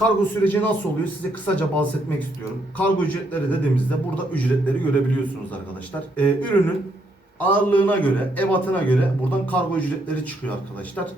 Kargo süreci nasıl oluyor size kısaca bahsetmek istiyorum. Kargo ücretleri dediğimizde burada ücretleri görebiliyorsunuz arkadaşlar. Ee, ürünün ağırlığına göre, ebatına göre buradan kargo ücretleri çıkıyor arkadaşlar.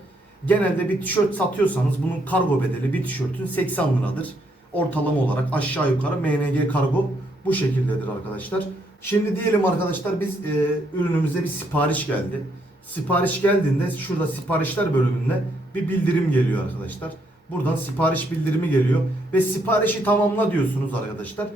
Genelde bir tişört satıyorsanız bunun kargo bedeli bir tişörtün 80 liradır. Ortalama olarak aşağı yukarı MNG kargo bu şekildedir arkadaşlar. Şimdi diyelim arkadaşlar biz e, ürünümüze bir sipariş geldi. Sipariş geldiğinde şurada siparişler bölümünde bir bildirim geliyor arkadaşlar. Buradan sipariş bildirimi geliyor ve siparişi tamamla diyorsunuz arkadaşlar.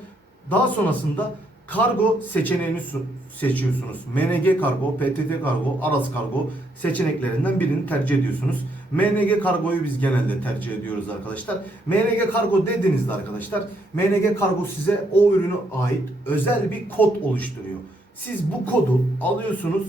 Daha sonrasında kargo seçeneğini su- seçiyorsunuz. MNG kargo, PTT kargo, Aras kargo seçeneklerinden birini tercih ediyorsunuz. MNG kargoyu biz genelde tercih ediyoruz arkadaşlar. MNG kargo dediğinizde arkadaşlar MNG kargo size o ürüne ait özel bir kod oluşturuyor. Siz bu kodu alıyorsunuz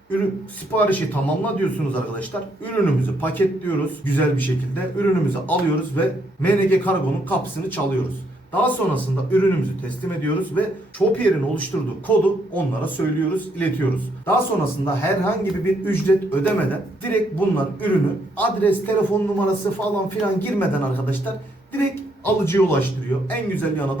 Ürün siparişi tamamla diyorsunuz arkadaşlar. Ürünümüzü paketliyoruz güzel bir şekilde. Ürünümüzü alıyoruz ve MNG Kargo'nun kapısını çalıyoruz. Daha sonrasında ürünümüzü teslim ediyoruz ve Shopier'in oluşturduğu kodu onlara söylüyoruz, iletiyoruz. Daha sonrasında herhangi bir ücret ödemeden direkt bunlar ürünü adres, telefon numarası falan filan girmeden arkadaşlar direkt alıcıya ulaştırıyor. En güzel yanı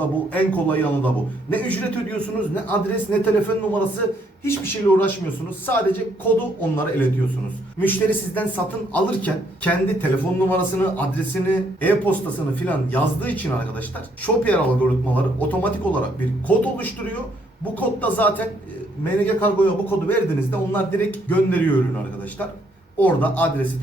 da bu, en kolay yanı da bu. Ne ücret ödüyorsunuz, ne adres, ne telefon numarası hiçbir şeyle uğraşmıyorsunuz. Sadece kodu onlara iletiyorsunuz. Müşteri sizden satın alırken kendi telefon numarasını, adresini, e-postasını filan yazdığı için arkadaşlar Shopier algoritmaları otomatik olarak bir kod oluşturuyor. Bu kodda zaten e, MNG Kargo'ya bu kodu verdiğinizde onlar direkt gönderiyor ürünü arkadaşlar. Orada adresi,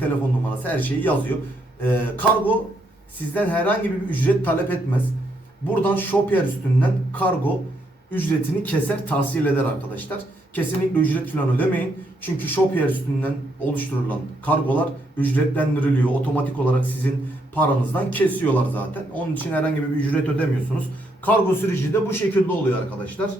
telefon numarası her şeyi yazıyor. Ee, kargo sizden herhangi bir ücret talep etmez. Buradan Shopier üstünden kargo ücretini keser, tahsil eder arkadaşlar. Kesinlikle ücret falan ödemeyin. Çünkü Shopier üstünden oluşturulan kargolar ücretlendiriliyor. Otomatik olarak sizin paranızdan kesiyorlar zaten. Onun için herhangi bir ücret ödemiyorsunuz. Kargo süreci de bu şekilde oluyor arkadaşlar.